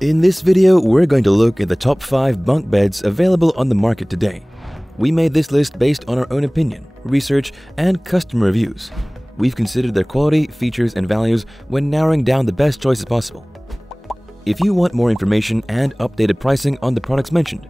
In this video, we're going to look at the top 5 bunk beds available on the market today. We made this list based on our own opinion, research, and customer reviews. We've considered their quality, features, and values when narrowing down the best choices possible. If you want more information and updated pricing on the products mentioned,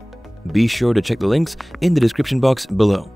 be sure to check the links in the description box below.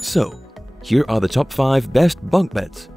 So, here are the top 5 best bunk beds.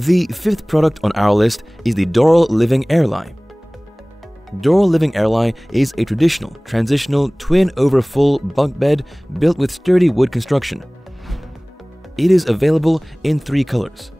The fifth product on our list is the Dorel Living Airlie. Dorel Living Airlie is a traditional, transitional, twin over full bunk bed built with sturdy wood construction. It is available in three colors.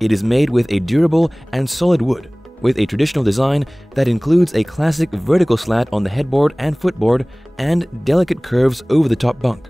It is made with a durable and solid wood, with a traditional design that includes a classic vertical slat on the headboard and footboard and delicate curves over the top bunk.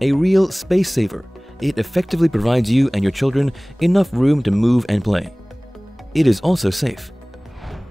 A real space saver it effectively provides you and your children enough room to move and play. It is also safe.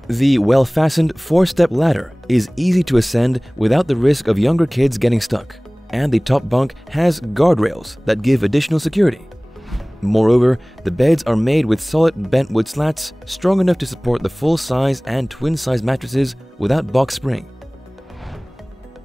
The well-fastened four-step ladder is easy to ascend without the risk of younger kids getting stuck, and the top bunk has guardrails that give additional security. Moreover, the beds are made with solid bent wood slats strong enough to support the full-size and twin-size mattresses without box spring.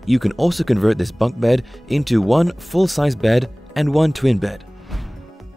You can also convert this bunk bed into one full-size bed and one twin bed.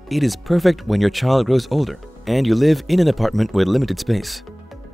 It is perfect when your child grows older and you live in an apartment with limited space.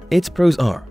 Its pros are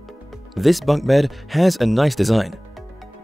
this bunk bed has a nice design.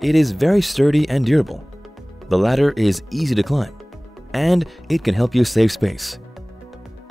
It is very sturdy and durable. The ladder is easy to climb, and it can help you save space.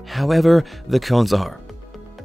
However, the cons are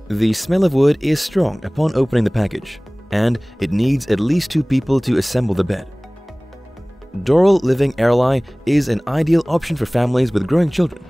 the smell of wood is strong upon opening the package, and it needs at least two people to assemble the bed. Dorel Living Airlie is an ideal option for families with growing children.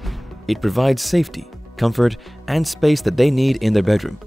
It provides safety, comfort, and space that they need in their bedroom.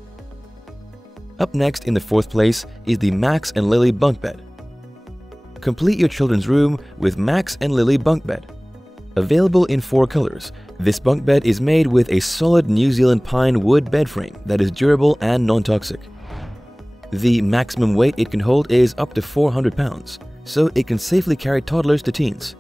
Up next in the fourth place is the Max and Lily bunk bed. Complete your children's room with Max and Lily bunk bed. Available in four colors, this bunk bed is made with a solid New Zealand pine wood bed frame that is durable and non-toxic. The maximum weight it can hold is up to 400 pounds, so it can safely carry toddlers to teens.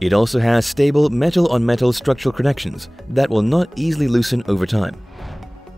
It also has stable metal-on-metal -metal structural connections that will not easily loosen over time.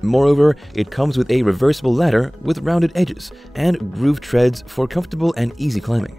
Moreover, it comes with a reversible ladder with rounded edges and grooved treads for comfortable and easy climbing.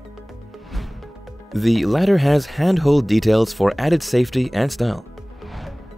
The ladder has handhold details for added safety and style.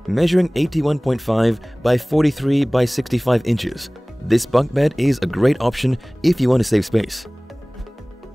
Measuring 81.5 by 43 by 65 inches, this bunk bed is a great option if you want to save space.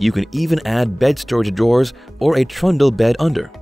You can even add bed storage drawers or a trundle bed under.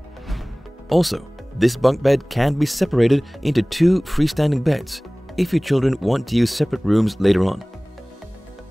Also, this bunk bed can be separated into two freestanding beds if your children want to use separate rooms later on.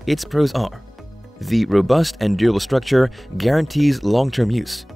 Its pros are the robust and durable structure guarantees long-term use.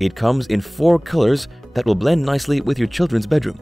It comes in four colors that will blend nicely with your children's bedroom.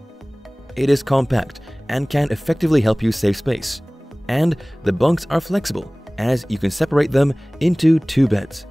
It is compact and can effectively help you save space. And the bunks are flexible as you can separate them into two beds.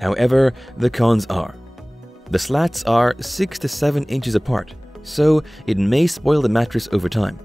However, the cons are the slats are 6 to 7 inches apart, so it may spoil the mattress over time.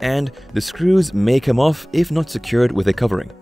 And the screws may come off if not secured with a covering.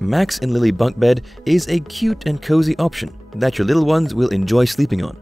Max and Lily bunk bed is a cute and cozy option that your little ones will enjoy sleeping on.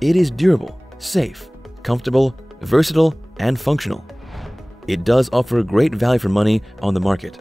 It is durable, safe, comfortable, versatile, and functional. It does offer great value for money on the market.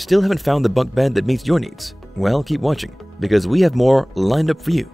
Still haven't found the bunk bed that meets your needs? Well, keep watching, because we have more lined up for you.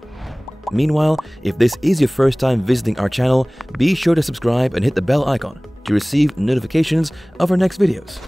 Meanwhile, if this is your first time visiting our channel, be sure to subscribe and hit the bell icon to receive notifications of our next videos.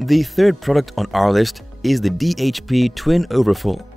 The third product on our list is the DHP Twin Overfull.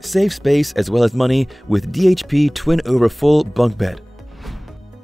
Save space as well as money with DHP Twin Overfull bunk bed.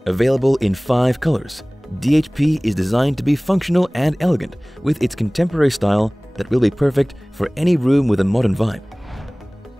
Available in five colors, DHP is designed to be functional and elegant with its contemporary style that will be perfect for any room with a modern vibe.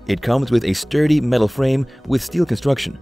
It comes with a sturdy metal frame with steel construction,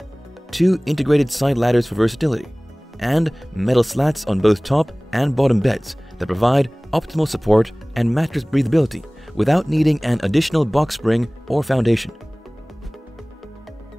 two integrated side ladders for versatility, and metal slats on both top and bottom beds that provide optimal support and mattress breathability without needing an additional box spring or foundation.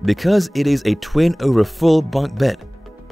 Because it is a twin over full bunk bed,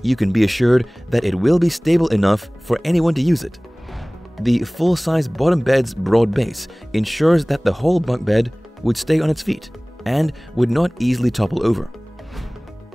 you can be assured that it will be stable enough for anyone to use it. The full-size bottom bed's broad base ensures that the whole bunk bed would stay on its feet and would not easily topple over.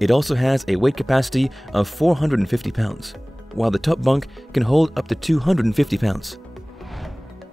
It also has a weight capacity of 450 pounds, while the top bunk can hold up to 250 pounds.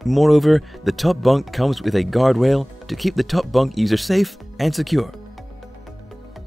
Moreover, the top bunk comes with a guardrail to keep the top bunk user safe and secure.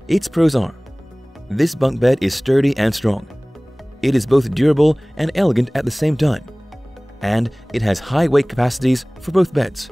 Its pros are this bunk bed is sturdy and strong. It is both durable and elegant at the same time, and it has high weight capacities for both beds.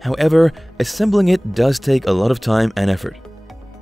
However, assembling it does take a lot of time and effort.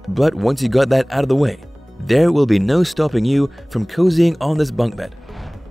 But once you got that out of the way, there will be no stopping you from cozying on this bunk bed.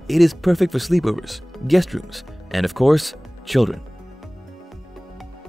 It is perfect for sleepovers, guest rooms, and of course, children.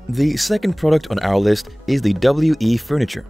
The second product on our list is the WE Furniture.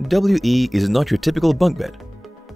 WE is not your typical bunk bed.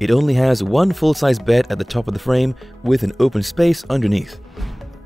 It only has one full-size bed at the top of the frame with an open space underneath.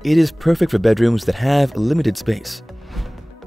It is perfect for bedrooms that have limited space.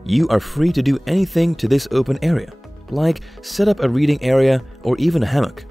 You are free to do anything to this open area, like set up a reading area or even a hammock.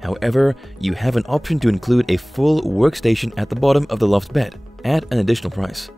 However, you have an option to include a full workstation at the bottom of the loft bed at an additional price.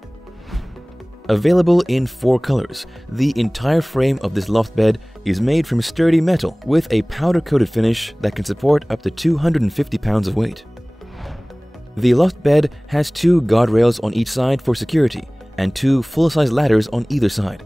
Available in four colors, the entire frame of this loft bed is made from sturdy metal with a powder-coated finish that can support up to 250 pounds of weight. The loft bed has two guardrails on each side for security and two full-size ladders on either side.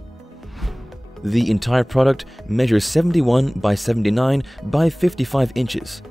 The entire product measures 71 by 79 by 55 inches.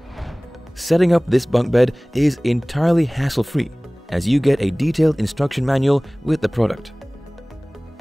Setting up this bunk bed is entirely hassle-free as you get a detailed instruction manual with the product.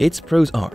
Its pros are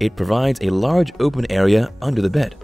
it provides a large open area under the bed.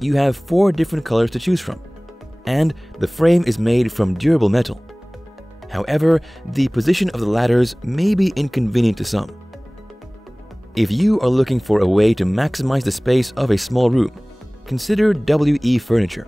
You have four different colors to choose from, and the frame is made from durable metal. However, the position of the ladders may be inconvenient to some. If you are looking for a way to maximize the space of a small room, consider WE Furniture.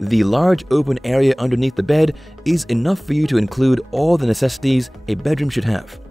The large open area underneath the bed is enough for you to include all the necessities a bedroom should have.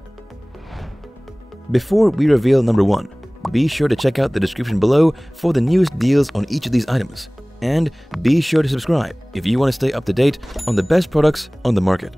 Before we reveal number 1, be sure to check out the description below for the newest deals on each of these items. And be sure to subscribe if you want to stay up to date on the best products on the market.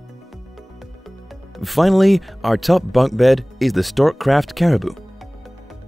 Finally, our top bunk bed is the Storkcraft Caribou.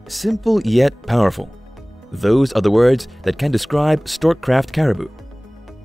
Simple yet powerful. Those are the words that can describe Storkcraft Caribou.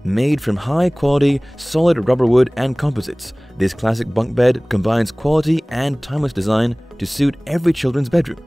Made from high-quality, solid rubber wood and composites, this classic bunk bed combines quality and timeless design to suit every children's bedroom.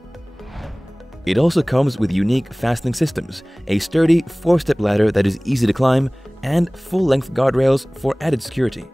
It also comes with unique fastening systems, a sturdy four-step ladder that is easy to climb, and full-length guardrails for added security.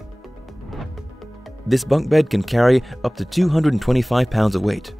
This bunk bed can carry up to 225 pounds of weight.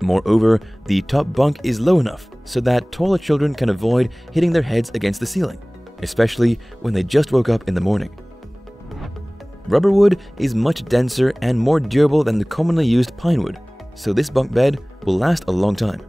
Moreover, the top bunk is low enough so that taller children can avoid hitting their heads against the ceiling especially when they just woke up in the morning. Rubber wood is much denser and more durable than the commonly used pine wood, so this bunk bed will last a long time.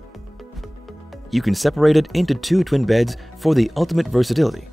You can separate it into two twin beds for the ultimate versatility.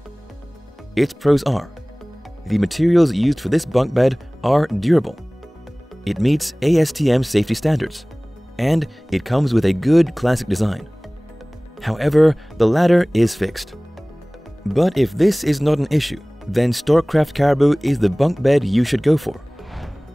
Its pros are the materials used for this bunk bed are durable. It meets ASTM safety standards, and it comes with a good classic design. However, the ladder is fixed. But if this is not an issue, then Storkcraft Caribou is the bunk bed you should go for.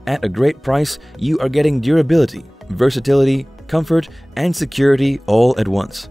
At a great price, you are getting durability, versatility, comfort, and security all at once.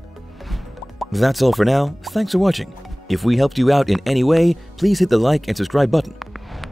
That's all for now, thanks for watching. If we helped you out in any way, please hit the like and subscribe button.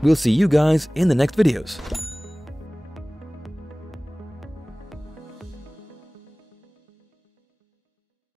We'll see you guys in the next videos.